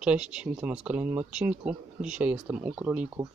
Cześć, witam Was w kolejnym odcinku. Dzisiaj jestem u królików.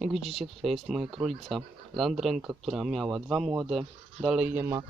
Jak widzicie, tutaj jest moja królica Landrenka, która miała dwa młode. Dalej je ma.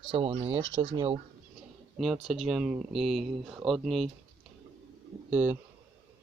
Są one jeszcze z nią. Nie odsadziłem ich od niej. Y,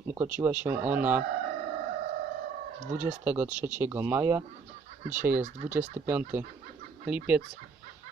ukociła się ona 23 maja. Dzisiaj jest 25 lipiec,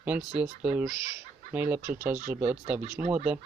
więc jest to już najlepszy czas, żeby odstawić młode.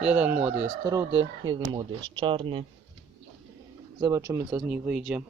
Jeden młody jest rudy, jeden młody jest czarny. Zobaczymy co z nich wyjdzie.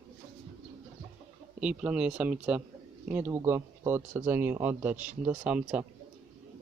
I planuję samicę niedługo po odsadzeniu oddać do samca,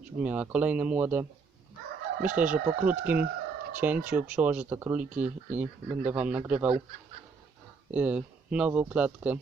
żeby miała kolejne młode. Myślę, że po krótkim cięciu przełożę to króliki i będę Wam nagrywał y, nową klatkę,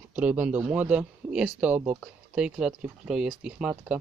w której będą młode. Jest to obok tej klatki, w której jest ich matka.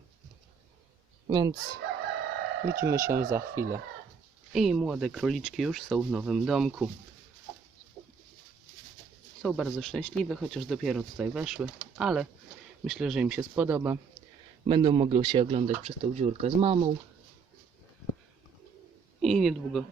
Więc Widzimy się za chwilę. I młode króliczki już są w nowym domku. Są bardzo szczęśliwe, chociaż dopiero tutaj weszły, ale myślę, że im się spodoba. Będą mogły się oglądać przez tą dziurkę z mamą. I niedługo.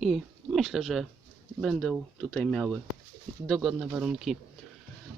I myślę, że będą tutaj miały dogodne warunki.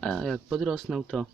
A jak podrosną, to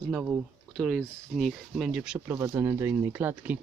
znowu któryś z nich będzie przeprowadzony do innej klatki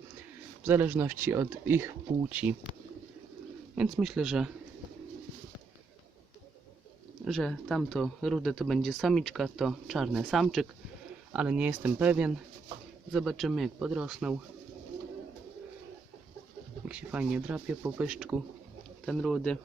w zależności od ich płci. Więc myślę, że że tamto rude to będzie samiczka, to czarny samczyk, ale nie jestem pewien. Zobaczymy jak podrosną. Jak się fajnie drapie po pyszczku ten rudy.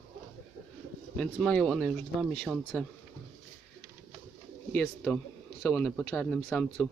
Więc mają one już dwa miesiące. Jest to, są one po czarnym samcu.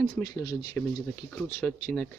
Więc myślę, że dzisiaj będzie taki krótszy odcinek,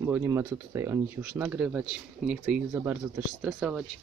bo nie ma co tutaj o nich już nagrywać. Nie chcę ich za bardzo też stresować,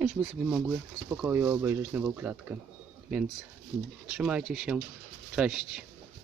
żeby sobie mogły w spokoju obejrzeć nową klatkę. Więc trzymajcie się. Cześć.